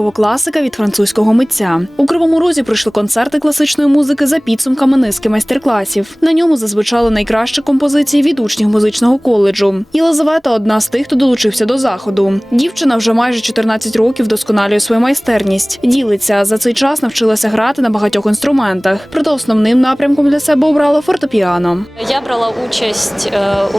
барокового класика від французького митця. У Кривому Розі пройшли концерти класичної музики за підсумками низки майстер-класів. На ньому зазвучали найкращі композиції від учнів музичного коледжу. Єлизавета одна з тих, хто долучився до заходу. Дівчина вже майже 14 років досконалює свою майстерність. Ділиться за цей час навчилася грати на багатьох інструментах. Проте основним напрямком для себе обрала фортепіано. Я брала участь е, у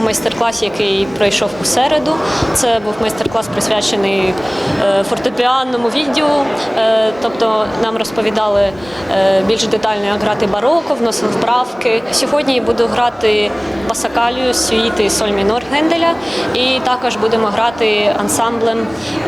майстер-класі, який пройшов у середу. Це був майстер-клас присвячений е, фортепіанному відділу. Е, Тобто нам розповідали е, більш детально, як грати бароко, вносили вправки. Сьогодні буду грати пасакалію, сюїти соль мінор Генделя. І також будемо грати ансамблем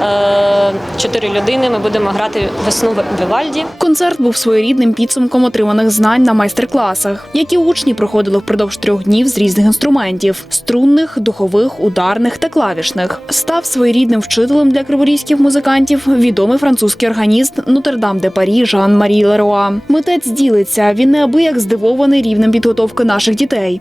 е, чотири людини. Ми будемо грати весну в Вівальді. Концерт був своєрідним підсумком отриманих знань на майстер-класах, які учні проходили впродовж трьох днів з різних інструментів: струнних, духових, ударних та клавішних. Став своєрідним вчителем для криворізьких музикантів відомий французький органіст Нотр-Дам де Парі Жан Марі Леруа. Митець ділиться. Він неабияк здивований рівнем підготовки наших дітей.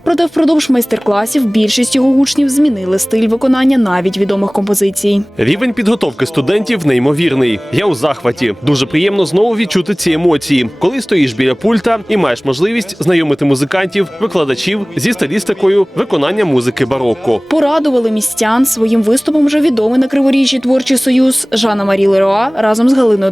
Проте впродовж майстер-класів більшість його учнів змінили стиль виконання навіть відомих композицій. Рівень підготовки студентів неймовірний. Я у захваті. Дуже приємно знову відчути ці емоції, коли стоїш біля пульта і маєш можливість знайомити музикантів, викладачів зі стилістикою виконання музики барокко. Порадували містян своїм виступом вже відомий на Криворіжжі творчий союз Жана Марі Леруа разом з Галиною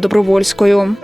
Добровольською.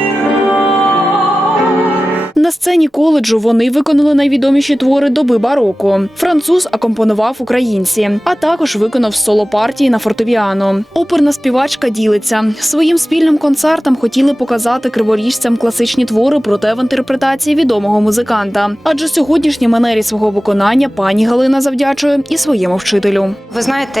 Сцені коледжу вони виконали найвідоміші твори доби бароко. Француз акомпонував українці, а також виконав соло партії на фортепіано. Оперна співачка ділиться своїм спільним концертом. Хотіли показати криворіжцям класичні твори, проте в інтерпретації відомого музиканта. Адже сьогоднішній манері свого виконання пані Галина завдячує і своєму вчителю. Ви знаєте,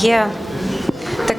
є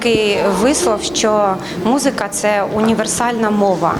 такий вислов, що музика це універсальна мова,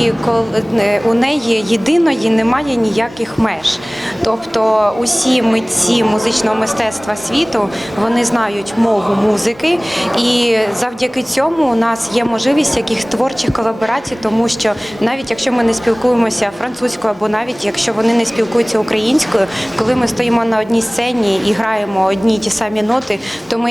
і коли у неї єдиної немає ніяких меж. Тобто усі митці музичного мистецтва світу вони знають мову музики, і завдяки цьому у нас є можливість яких творчих колаборацій, тому що навіть якщо ми не спілкуємося французькою, або навіть якщо вони не спілкуються українською, коли ми стоїмо на одній сцені і граємо одні й ті самі ноти, то ми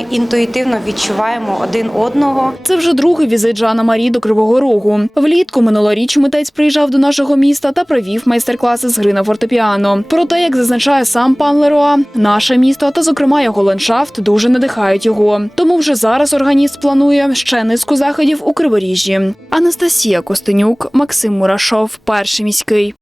інтуїтивно відчуваємо один одного. Це вже другий візит Жана Марі до Кривого Рогу. Влітку минулоріч митець приїжджав до нашого міста та провів майстер-класи з гри на фортепіано. Проте, як зазначає сам пан Леруа, наше місто та, зокрема, його ландшафт дуже надихають його. Тому вже зараз органіст планує ще низку заходів у Криворіжжі. Анастасія Костенюк, Максим Мурашов, перший міський.